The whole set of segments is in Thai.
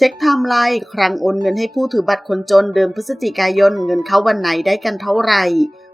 เช็คไทม์ไลน์ครั้งโอนเงินให้ผู้ถือบัตรคนจนเดือนพฤศจิกายนเงินเข้าวันไหนได้กันเท่าไหร่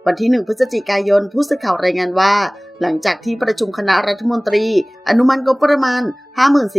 วันที่ 1 พฤศจิกายน ผู้สื่อข่าวรายงานว่า หลังจากที่ประชุมคณะรัฐมนตรี อนุมัติงบประมาณ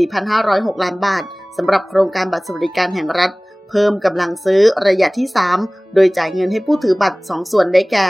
54,506 ล้านบาทสำหรับโครงการบัตรสวัสดิการแห่งรัฐ เพิ่มกำลังซื้อระยะที่ 3 โดยจ่ายเงินให้ผู้ถือบัตร 2 ส่วนได้แก่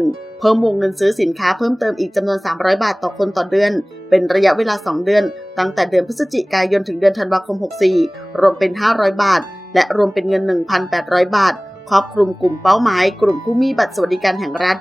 1. เพิ่มวงเงินซื้อสินค้าเพิ่มเติมอีกจำนวน 300 บาทต่อคนต่อเดือน เป็นระยะเวลา 2 เดือน ตั้งแต่เดือนพฤศจิกายนถึงเดือนธันวาคม 64 รวมเป็น 500 บาท และรวมเป็นเงิน 1,800 บาท ครอบคลุมกลุ่มเป้าหมาย กลุ่มผู้มีบัตรสวัสดิการแห่งรัฐ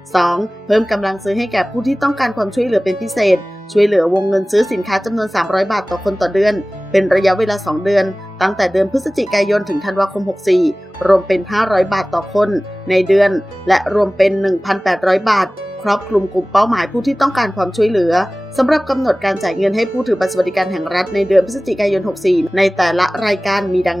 2. เพิ่มกำลังซื้อให้แก่ผู้ที่ต้องการความช่วยเหลือเป็นพิเศษ ช่วยเหลือวงเงินซื้อสินค้าจำนวน 300 บาทต่อคนต่อเดือน เป็นระยะเวลา 2 เดือน ตั้งแต่เดือนพฤศจิกายนถึงธันวาคม 64 รวมเป็น 500 บาทต่อคน ในเดือน และรวมเป็น 1,800 บาท ครอบคลุมกลุ่มเป้าหมายผู้ที่ต้องการความช่วยเหลือสำหรับกำหนดการจ่ายเงินให้ผู้ถือบัตรสวัสดิการแห่งรัฐในเดือนพฤศจิกายน 64 ในแต่ละรายการมีดัง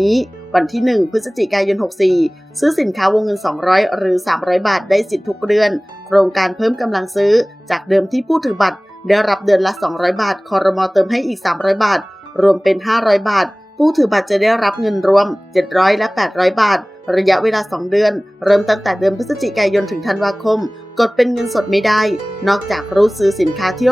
นี้วันที่ 1 พฤศจิกายน 64 ซื้อสินค้าวงเงิน 200 หรือ 300 บาทได้สิทธิ์ทุกเดือน โครงการเพิ่มกำลังซื้อจากเดิมที่ผู้ถือบัตร ได้รับเดือนละ 200 บาท คอรมอเติมให้อีก 300 บาท รวมเป็น 500 บาท ผู้ถือบัตรจะได้รับเงินรวม 700 และ 800 บาท ระยะเวลา 2 เดือน เริ่มตั้งแต่เดือนพฤศจิกายนถึงธันวาคม กดเป็นเงินสดไม่ได้ นอกจากรูดซื้อสินค้าที่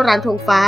ร้านธงฟ้า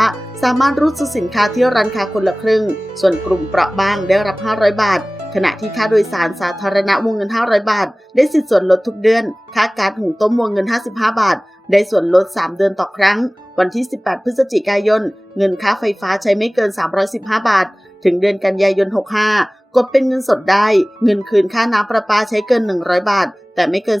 สามารถรูดซื้อสินค้าที่ร้านค้าคนละครึ่ง ส่วนกลุ่มเปราะบางได้รับ 500 บาท ขณะที่ค่าโดยสารสาธารณะวงเงิน 500 บาท ได้สิทธิส่วนลดทุกเดือน ค่าการหุงต้มวงเงิน 55 บาท ได้ส่วนลด 3 เดือนต่อครั้ง วันที่ 18 พฤศจิกายน เงินค่าไฟฟ้าใช้ไม่เกิน 315 บาท ถึงเดือนกันยายน 65 กดเป็นเงินสดได้ เงินคืนค่าน้ำประปาใช้เกิน 100 บาท แต่ไม่เกิน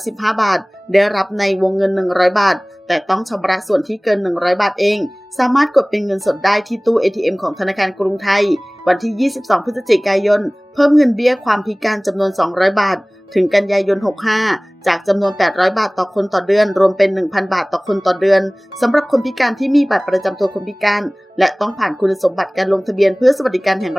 315 บาท ได้รับในวงเงิน 100 บาท แต่ต้องชำระส่วนที่เกิน 100 บาทเอง สามารถกดเป็นเงินสดได้ที่ตู้ ATM ของธนาคารกรุงไทย วันที่ 22 พฤศจิกายน เพิ่มเงินเบี้ยความพิการจำนวน 200 บาท ถึงกันยายน 65 จากจำนวน 800 บาทต่อคนต่อเดือน รวมเป็น 1,000 บาทต่อคนต่อเดือนสำหรับคนพิการที่มีบัตรประจำตัวคนพิการ และต้องผ่านคุณสมบัติการลงทะเบียนเพื่อสวัสดิการแห่ง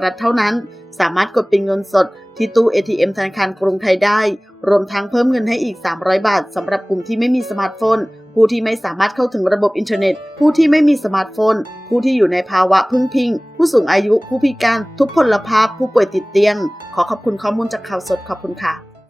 รัฐเท่านั้น สามารถกดเป็นเงินสดที่ตู้ ATM ธนาคารกรุงไทยได้ รวมทั้งเพิ่มเงินให้อีก 300 บาทสำหรับกลุ่มที่ไม่มีสมาร์ทโฟน ผู้ที่ไม่สามารถเข้าถึงระบบอินเทอร์เน็ต ผู้ที่ไม่มีสมาร์ทโฟน ผู้ที่อยู่ในภาวะพึ่งพิง ผู้สูงอายุ ผู้พิการ ทุพพลภาพ ผู้ป่วยติดเตียง ขอขอบคุณข้อมูลจากข่าวสดขอบคุณค่ะ